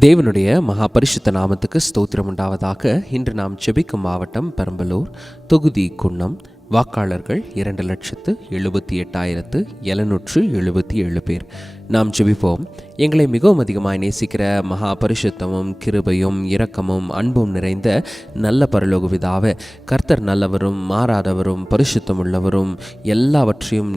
தேவனுடைய மகா பரிசுத்த நாமத்துக்கு ஸ்தோத்திரம் உண்டாவதாக இன்று நாம் செபிக்கும் மாவட்டம் பெரம்பலூர் தொகுதி குன்னம். வாக்காளர்கள் இரண்டு லட்சத்து எழுபத்தி எட்டாயிரத்து எழுநூற்று எழுபத்தி ஏழு பேர். நாம் ஜெபிப்போம். எங்களை மிகவும் அதிகமாக நேசிக்கிற மகா பரிசுத்தமும் கிருபையும் இரக்கமும் அன்பும் நிறைந்த நல்ல பரலோகவிதாவ கர்த்தர் நல்லவரும் மாறாதவரும் பரிசுத்தம் உள்ளவரும் எல்லாவற்றையும்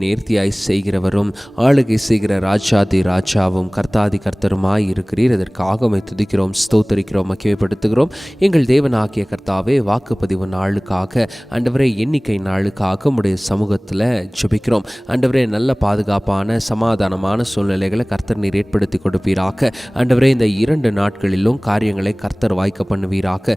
நேர்த்தியாய் செய்கிறவரும் ஆளுகை செய்கிற ராஜாதி ராஜாவும் கர்த்தாதி கர்த்தருமாய் இருக்கிறீர். இதற்காக உம்மை துதிக்கிறோம் ஸ்தோத்தரிக்கிறோம் மகிமைப்படுத்துகிறோம். எங்கள் தேவனாகிய கர்த்தாவே வாக்குப்பதிவு நாளுக்காக அண்டவரை எண்ணிக்கை நாள் நாளுக்காக உடைய சமூகத்தில் ஜெபிக்கிறோம். ஆண்டவரே நல்ல பாதுகாப்பான சமாதானமான சூழ்நிலைகளை கர்த்தர் நீர் ஏற்படுத்தி கொடுப்பீராக. ஆண்டவரே இந்த இரண்டு நாட்களிலும் காரியங்களை கர்த்தர் வாய்க்க பண்ணுவீராக.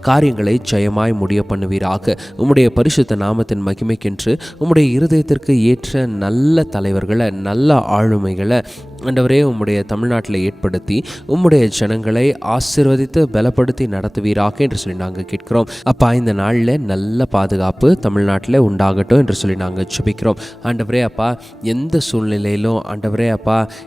காரியங்களை ஜெயமாய் முடிய பண்ணுவீராக. உம்முடைய பரிசுத்த நாமத்தின் மகிமைக்கென்று உம்முடைய இருதயத்திற்கு ஏற்ற நல்ல தலைவர்களை நல்ல ஆளுமைகளை ஆண்டவரே உம்முடைய தமிழ்நாட்டில் ஏற்படுத்தி உம்முடைய ஜனங்களை ஆசிர்வதித்து பலப்படுத்தி நடத்துவீராக என்று சொல்லி நாங்கள் கேட்கிறோம். அப்பா இந்த நாளில் நல்ல பாதுகாப்பு தமிழ்நாட்டில் உண்டாகட்டும் என்று சொல்லி நாங்கள் சுபிக்கிறோம் ஆண்டவரே அப்பா எந்த சூழ்நிலையிலும் ஆண்டவரே அப்பா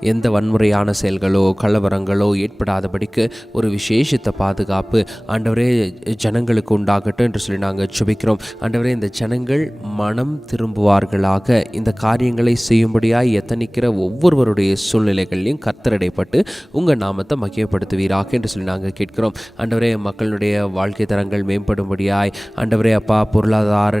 எந்த வன்முறையான செயல்களோ கலவரங்களோ ஏற்படாதபடிக்கு ஒரு விசேஷித்த பாதுகாப்பு ஆண்டவரே ஜனங்களுக்கு உண்டாகட்டும் என்று சொல்லி நாங்கள் சுபிக்கிறோம் ஆண்டவரே இந்த ஜனங்கள் மனம் திரும்புவார்களாக. இந்த காரியங்களை செய்யும்படியாக எத்தனிக்கிற ஒவ்வொருவருடைய சூழ்நிலைகள்லையும் கர்த்தரடைப்பட்டு உங்கள் நாமத்தை மகிமைப்படுத்துவீராக என்று சொல்லி நாங்கள் கேட்கிறோம். ஆண்டவரே மக்களுடைய வாழ்க்கை தரங்கள் மேம்படும்படியாய். ஆண்டவரே அப்பா பொருளாதார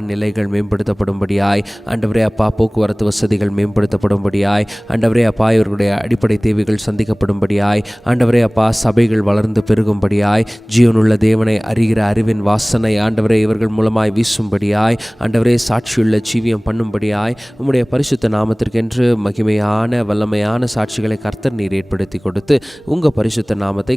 நிலைகள் மேம்படுத்தப்படும்படியாய். ஆண்டவரே அப்பா போக்குவரத்து வசதிகள் மேம்படுத்தப்படும்படியாய். ஆண்டவரே அப்பா இவர்களுடைய அடிப்படை தேவைகள் சந்திக்கப்படும்படியாய். ஆண்டவரே அப்பா சபைகள் வளர்ந்து பெருகும்படியாய். ஜீவனுள்ள தேவனை அறிகிற அறிவின் வாசனை ஆண்டவரே இவர்கள் மூலமாய் வீசும்படியாய். ஆண்டவரே சாட்சியுள்ள ஜீவியம் பண்ணும்படியாய். உம்முடைய பரிசுத்த நாமத்திற்கென்று மகிமையான வல்லமையான சாட்சிகளை கர்த்தர் நீர் ஏற்படுத்தி கொடுத்து உங்கள் பரிசுத்த நாமத்தை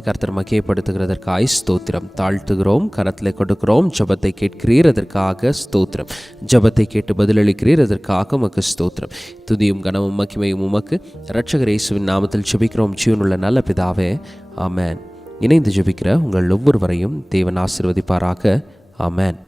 கர்த்தர் மகிமைப்படுத்துகிறதற்காய் ஸ்தோத்திரம். தாழ்த்துகிறோம் கரத்தில் கொடுக்கிறோம் ஜபத்தை கேட்கிறீர் அதற்காக ஸ்தோத்திரம். ஜபத்தை கேட்டு பதிலளிக்கிறீர் அதற்காக உமக்கு ஸ்தோத்திரம். துதியும் கனமும் மகிமையும் உமக்கு. ரட்சகர் இயேசுவின் நாமத்தில் ஜபிக்கிறோம். ஜீவனுள்ள நல்ல பிதாவே ஆமேன். இணைந்து ஜபிக்கிற உங்கள் ஒவ்வொருவரையும் தேவன் ஆசிர்வதிப்பாராக. ஆமேன்.